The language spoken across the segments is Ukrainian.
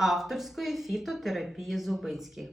авторської фітотерапії Зубицьких.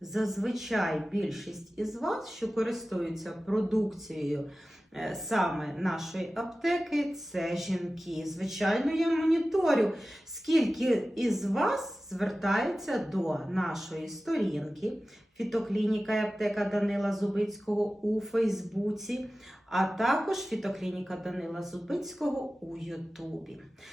Зазвичай більшість із вас, що користуються продукцією е, саме нашої аптеки, це жінки. Звичайно, я моніторю, скільки із вас звертається до нашої сторінки Фітоклініка і аптека Данила Зубицького у Фейсбуці, а також Фітоклініка Данила Зубицького у Ютубі.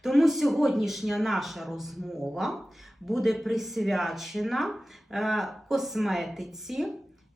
Тому сьогоднішня наша розмова буде присвячена е, косметиці,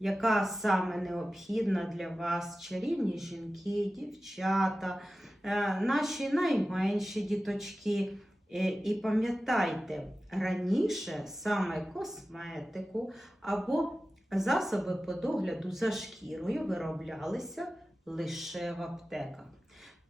яка саме необхідна для вас, чарівні жінки, дівчата, е, наші найменші діточки. Е, І пам'ятайте, раніше саме косметику або засоби по догляду за шкірою вироблялися лише в аптеках.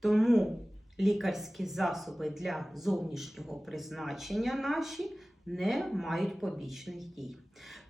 Тому лікарські засоби для зовнішнього призначення наші не мають побічних дій.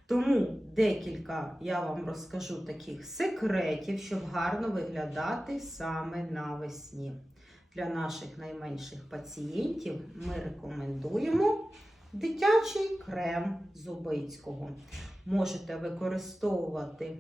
Тому декілька я вам розкажу таких секретів, щоб гарно виглядати саме навесні. Для наших найменших пацієнтів ми рекомендуємо дитячий крем Зубицького. Можете використовувати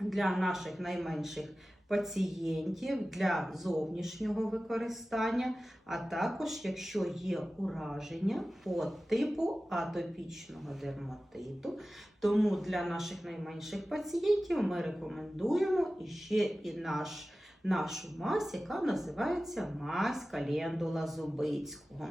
для наших найменших пацієнтів для зовнішнього використання, а також, якщо є ураження по типу атопічного дерматиту. Тому для наших найменших пацієнтів ми рекомендуємо іще і наш, нашу мазь, яка називається мазь календула Зубицького.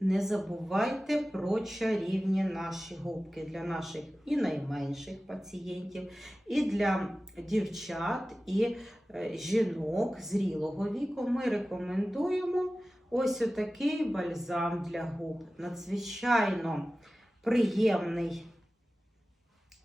Не забувайте про чарівні наші губки для наших і найменших пацієнтів, і для дівчат, і е, жінок зрілого віку. Ми рекомендуємо ось отакий бальзам для губ. Надзвичайно приємний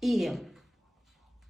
і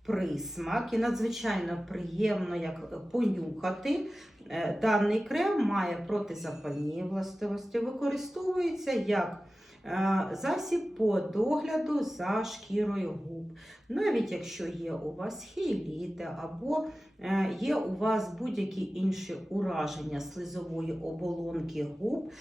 присмак, і надзвичайно приємно як понюхати. Е, Даний крем має протизапальні властивості, використовується як е, засіб по догляду за шкірою губ. Навіть якщо є у вас хейліти або е, є у вас будь-які інші ураження слизової оболонки губ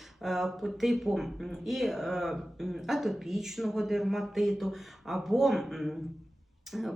по типу і атопічного дерматиту, або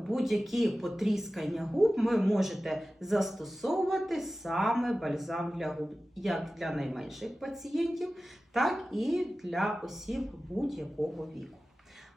будь-які потріскання губ ви можете застосовувати саме бальзам для губ, як для найменших пацієнтів, так і для осіб будь-якого віку.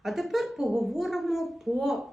А тепер поговоримо по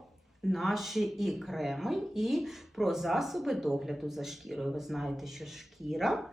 наші і креми, і про засоби догляду за шкірою. Ви знаєте, що шкіра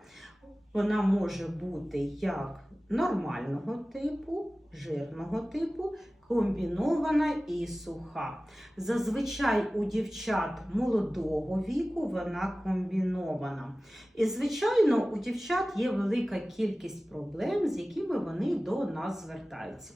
вона може бути як нормального типу, жирного типу, комбінована і суха. Зазвичай у дівчат молодого віку вона комбінована. І, звичайно, у дівчат є велика кількість проблем, з якими вони до нас звертаються.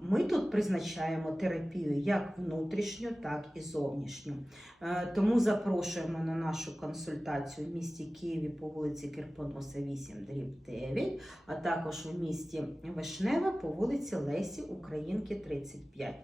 Ми тут призначаємо терапію як внутрішню, так і зовнішню. Е, Тому запрошуємо на нашу консультацію в місті Києві по вулиці Кирпоноса 8, дріб 9, а також у місті Вишнева по вулиці Лесі Українки 35.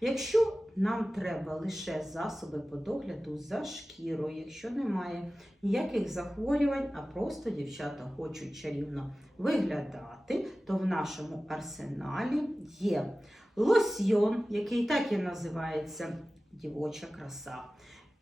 Якщо нам треба лише засоби по догляду за шкірою, якщо немає ніяких захворювань, а просто дівчата хочуть чарівно виглядати, то в нашому арсеналі є лосьйон, який так і називається дівоча краса,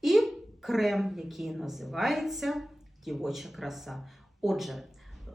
і крем, який називається дівоча краса. Отже,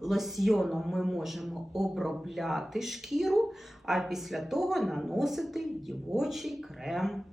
лосьйоном ми можемо обробляти шкіру, а після того наносити дівочий крем,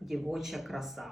дівоча краса.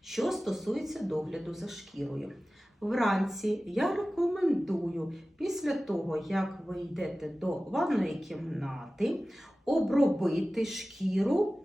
Що стосується догляду за шкірою. Вранці я рекомендую після того, як ви йдете до ванної кімнати, обробити шкіру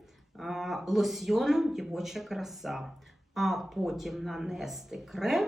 лосьйоном дівоча краса, а потім нанести крем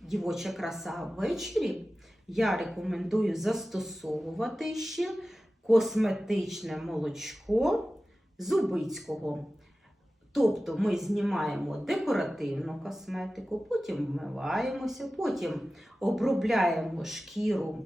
дівоча краса ввечері. Я рекомендую застосовувати ще косметичне молочко зубицького. Тобто ми знімаємо декоративну косметику, потім вмиваємося, потім обробляємо шкіру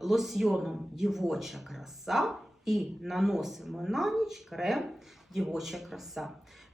лосьйоном дівоча краса і наносимо на ніч крем дівоча краса.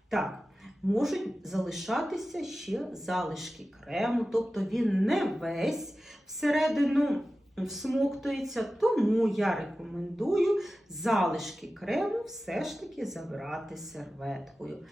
Так, можуть залишатися ще залишки крему, тобто він не весь всередину всмоктується, тому я рекомендую залишки крему все ж таки забирати серветкою.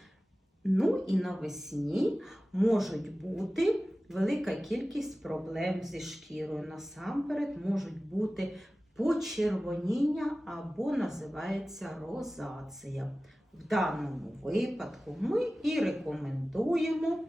Ну і навесні можуть бути велика кількість проблем зі шкірою. Насамперед можуть бути почервоніння або називається розація. В даному випадку ми і рекомендуємо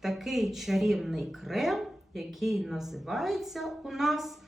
такий чарівний крем, який називається у нас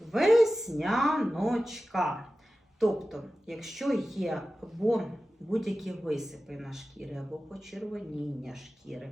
весняночка. Тобто, якщо є або будь-які висипи на шкірі, або почервоніння шкіри,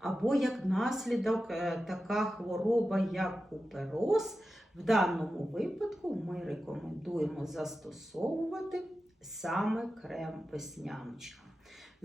або як наслідок е, така хвороба, як купероз, в даному випадку ми рекомендуємо застосовувати саме крем весняночка.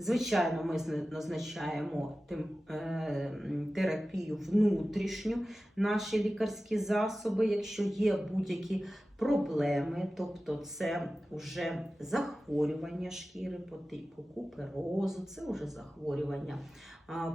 Звичайно, ми назначаємо е, терапію внутрішню, наші лікарські засоби, якщо є будь-які проблеми, тобто це вже захворювання шкіри по типу куперозу, це вже захворювання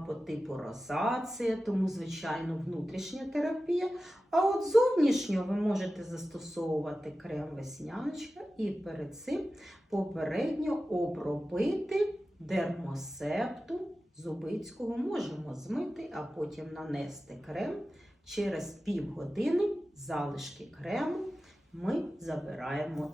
по типу розація, тому, звичайно, внутрішня терапія. А от зовнішньо ви можете застосовувати крем весняночка і перед цим попередньо обробити дермосепту зубицького. Можемо змити, а потім нанести крем. Через півгодини залишки крему ми забираємо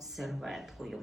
серветкою.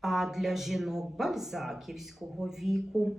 А для жінок бальзаківського віку,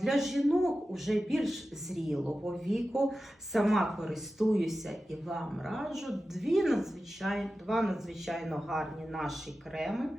для жінок уже більш зрілого віку, сама користуюся і вам раджу дві надзвичайно, два надзвичайно гарні наші креми.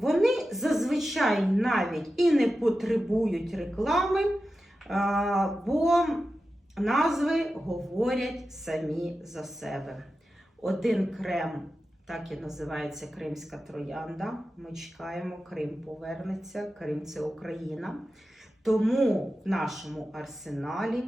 Вони зазвичай навіть і не потребують реклами, бо назви говорять самі за себе. Один крем, так і називається Кримська троянда. Ми чекаємо, Крим повернеться, Крим це Україна. Тому в нашому арсеналі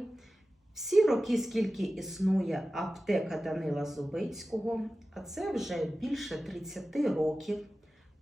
всі роки, скільки існує аптека Данила Зубицького, а це вже більше 30 років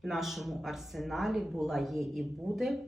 нашому арсеналі була, є і буде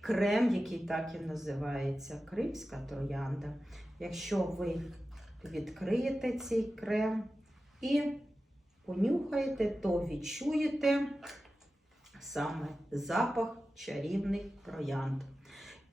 крем, який так і називається Кримська троянда. Якщо ви відкриєте цей крем і понюхаєте, то відчуєте саме запах чарівних троянд.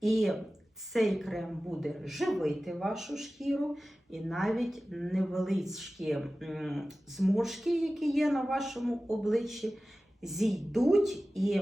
І цей крем буде живити вашу шкіру, і навіть невеличкі зморшки, які є на вашому обличчі, зійдуть. І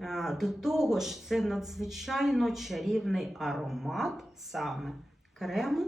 е, до того ж, це надзвичайно чарівний аромат саме крему,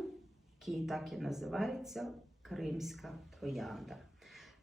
який так і називається Кримська троянда.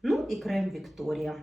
Ну і крем Вікторія.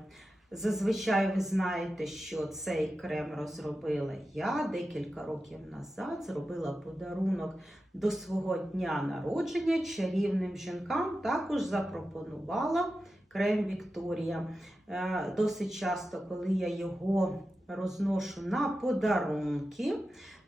Зазвичай ви знаєте, що цей крем розробила я декілька років назад. Зробила подарунок до свого дня народження чарівним жінкам. Також запропонувала крем Вікторія. Е, Досить часто, коли я його розношу на подарунки,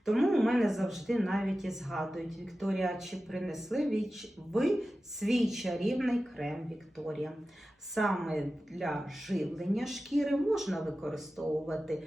тому у мене завжди навіть і згадують Вікторія, чи принесли ви свій чарівний крем Вікторія. Саме для живлення шкіри можна використовувати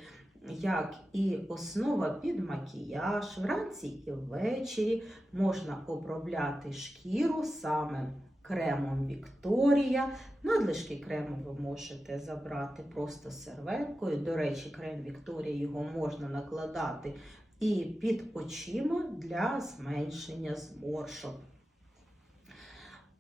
як і основа під макіяж, вранці і ввечері можна обробляти шкіру саме кремом Вікторія. Надлишки крему ви можете забрати просто серветкою. До речі, крем Вікторія його можна накладати і під очима для зменшення зморшок.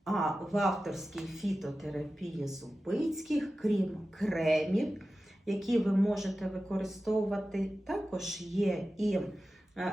А в авторській фітотерапії Зубицьких, крім кремів, які ви можете використовувати, також є і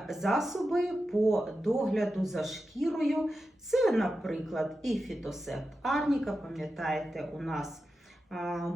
засоби по догляду за шкірою. Це, наприклад, і фітосепт Арніка. Пам'ятаєте, у нас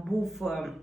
був е,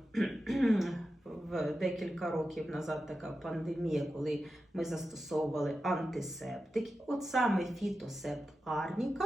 декілька років назад така пандемія, коли ми застосовували антисептики. От саме фітосепт Арніка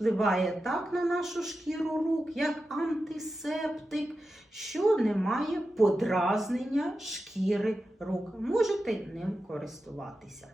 впливає так на нашу шкіру рук, як антисептик, що немає подразнення шкіри рук. Можете ним користуватися.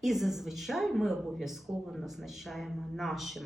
І зазвичай ми обов'язково назначаємо нашим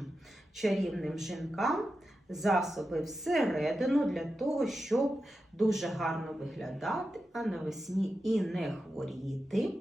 чарівним жінкам засоби всередину для того, щоб дуже гарно виглядати, а навесні і не хворіти.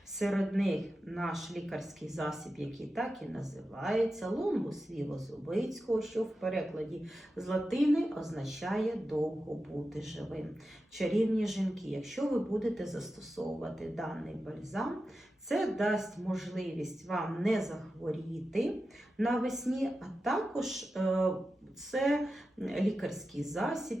Серед них наш лікарський засіб, який так і називається лонгус вівозубицького, що в перекладі з латини означає довго бути живим. Чарівні жінки, якщо ви будете застосовувати даний бальзам, це дасть можливість вам не захворіти навесні, а також е, це лікарський засіб,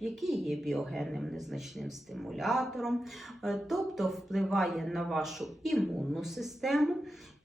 який є біогенним незначним стимулятором, е, тобто впливає на вашу імунну систему.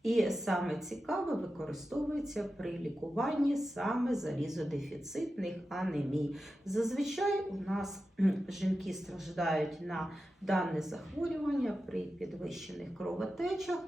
І саме цікаве використовується при лікуванні саме залізодефіцитних анемій. Зазвичай у нас жінки страждають на дане захворювання при підвищених кровотечах,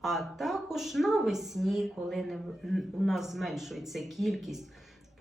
а також навесні, коли у нас зменшується кількість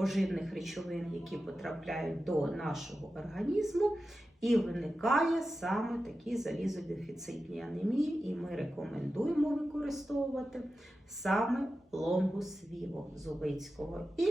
поживних речовин, які потрапляють до нашого організму, і виникає саме такі залізодефіцитні анемії, і ми рекомендуємо використовувати саме лонгус віво Зубицького. І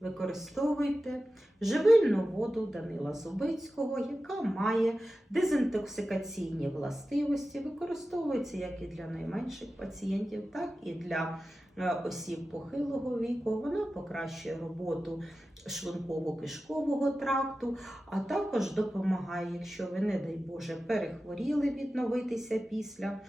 використовуйте живильну воду Данила Зубицького, яка має дезінтоксикаційні властивості, використовується як і для найменших пацієнтів, так і для осіб похилого віку. Вона покращує роботу шлунково-кишкового тракту, а також допомагає, якщо ви, не дай Боже, перехворіли відновитися після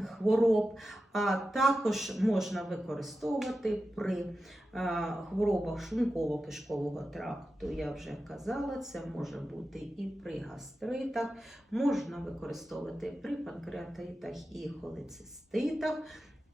хвороб, а також можна використовувати при е, хворобах шлунково-кишкового тракту. Я вже казала, це може бути і при гастритах, можна використовувати при панкреатитах і холециститах.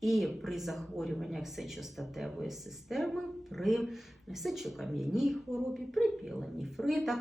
І при захворюваннях сечостатевої системи, при сечокам'яній хворобі, при піелоніфритах.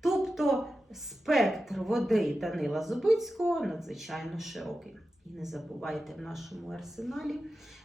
Тобто спектр води Данила Зубицького надзвичайно широкий. І не забувайте, в нашому арсеналі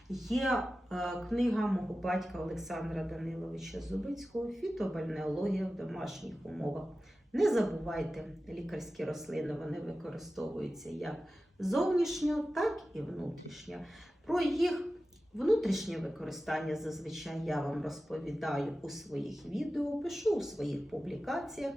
є е, книга мого батька Олександра Даниловича Зубицького Фітобальнеологія в домашніх умовах. Не забувайте, лікарські рослини вони використовуються як зовнішньо, так і внутрішньо. Про їх внутрішнє використання зазвичай я вам розповідаю у своїх відео, пишу у своїх публікаціях.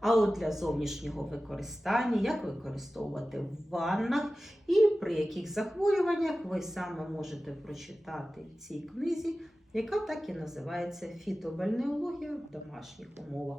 А от для зовнішнього використання, як використовувати в ваннах і при яких захворюваннях ви саме можете прочитати в цій книзі, яка так і називається Фітобальнеологія в домашніх умовах.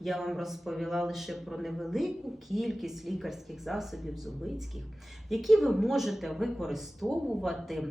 Я вам розповіла лише про невелику кількість лікарських засобів зубицьких, які ви можете використовувати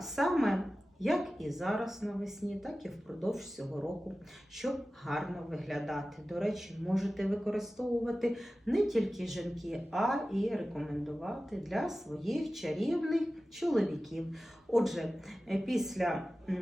саме як і зараз навесні, так і впродовж цього року, щоб гарно виглядати. До речі, можете використовувати не тільки жінки, а і рекомендувати для своїх чарівних чоловіків. Отже, е, після е,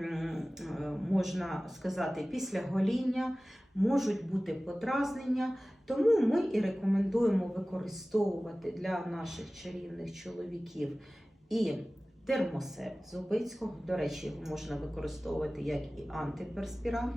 можна сказати, після гоління можуть бути подразнення, тому ми і рекомендуємо використовувати для наших чарівних чоловіків і термосет Зубицького. До речі, його можна використовувати як і антиперспірант.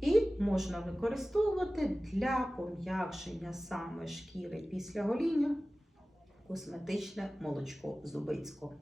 І можна використовувати для пом'якшення саме шкіри після гоління косметичне молочко Зубицького.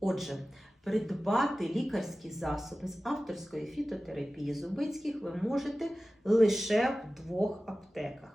Отже, придбати лікарські засоби з авторської фітотерапії Зубицьких ви можете лише в двох аптеках.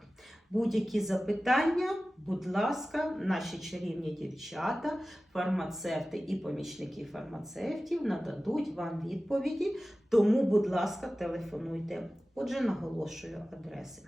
Будь-які запитання, будь ласка, наші чарівні дівчата, фармацевти і помічники фармацевтів нададуть вам відповіді. Тому, будь ласка, телефонуйте. Отже, наголошую адреси.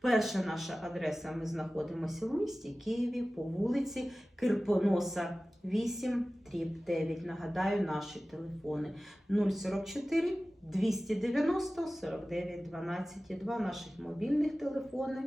Перша наша адреса ми знаходимося в місті Києві по вулиці Кирпоноса 8 дріб 9. Нагадаю, наші телефони 044 290 49 12 і два наших мобільних телефони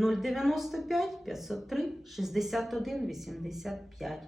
095 503 61 85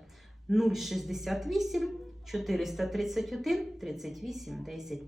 068 431 38 10.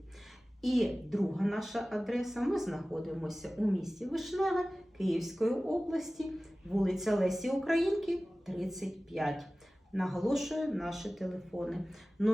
І друга наша адреса. Ми знаходимося у місті Вишневе Київської області, вулиця Лесі Українки, 35. Наголошую наші телефони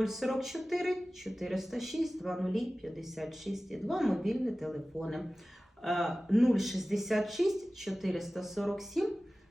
044 406 2056 і два мобільні телефони 066 447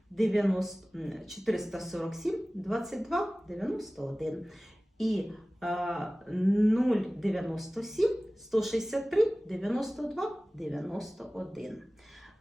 90, 447 22 91. І 097 163 92 91.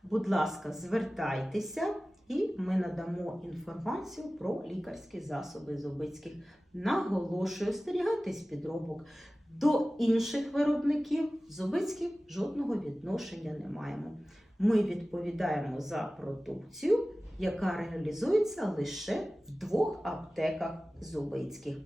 Будь ласка, звертайтеся і ми надамо інформацію про лікарські засоби зубицьких. Наголошую, остерігайтесь підробок. До інших виробників зубицьких жодного відношення не маємо. Ми відповідаємо за продукцію, яка реалізується лише в двох аптеках зубицьких.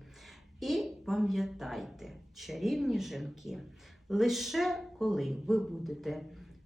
І пам'ятайте, чарівні жінки, лише коли ви будете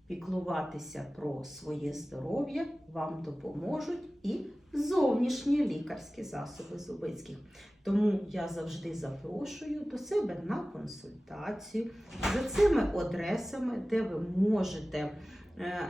піклуватися про своє здоров'я, вам допоможуть і зовнішні лікарські засоби зубицьких. Тому я завжди запрошую до себе на консультацію за цими адресами, де ви можете е,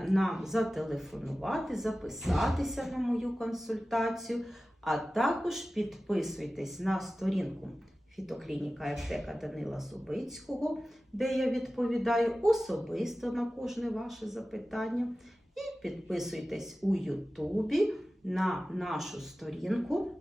нам зателефонувати, записатися на мою консультацію, а також підписуйтесь на сторінку Фітоклініка аптека Данила Зубицького, де я відповідаю особисто на кожне ваше запитання. І підписуйтесь у Ютубі на нашу сторінку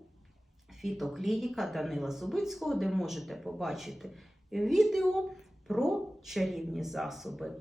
Фітоклініка Данила Зубицького, де можете побачити відео про чарівні засоби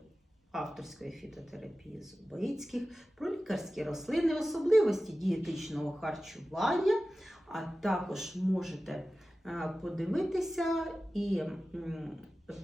авторської фітотерапії Зубицьких, про лікарські рослини, особливості дієтичного харчування, а також можете е, подивитися і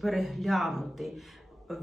переглянути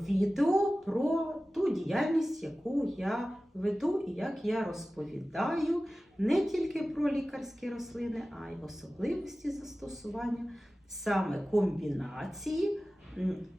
відео про ту діяльність, яку я веду і як я розповідаю не тільки про лікарські рослини, а й особливості застосування саме комбінації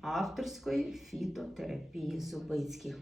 авторської фітотерапії Зубицьких.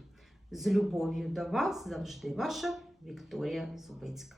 З любов'ю до вас завжди ваша Вікторія Зубицька.